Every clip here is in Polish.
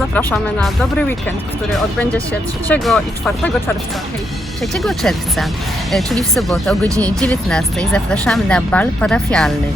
zapraszamy na dobry weekend, który odbędzie się 3 i 4 czerwca. 3 czerwca, e, czyli w sobotę o godzinie 19 zapraszamy na bal parafialny.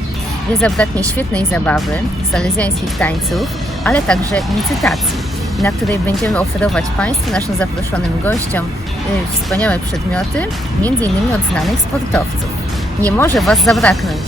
Nie zabraknie świetnej zabawy, salezjańskich tańców, ale także licytacji, na której będziemy oferować Państwu, naszym zaproszonym gościom, e, wspaniałe przedmioty, m.in. od znanych sportowców. Nie może Was zabraknąć.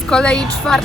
Z kolei 4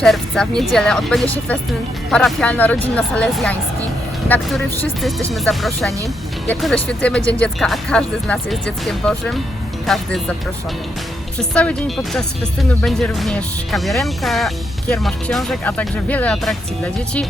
czerwca w niedzielę odbędzie się festyn parafialno-rodzinno-salezjański, na który wszyscy jesteśmy zaproszeni. Jako, że świętujemy Dzień Dziecka, a każdy z nas jest dzieckiem Bożym, każdy jest zaproszony. Przez cały dzień podczas festynu będzie również kawiarenka, kiermasz książek, a także wiele atrakcji dla dzieci.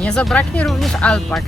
Nie zabraknie również alpak.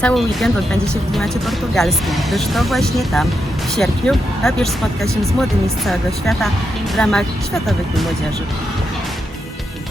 Cały weekend odbędzie się w klimacie portugalskim, gdyż to właśnie tam, w sierpniu, papież spotka się z młodymi z całego świata w ramach Światowych Dni Młodzieży.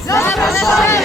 Zapraszamy!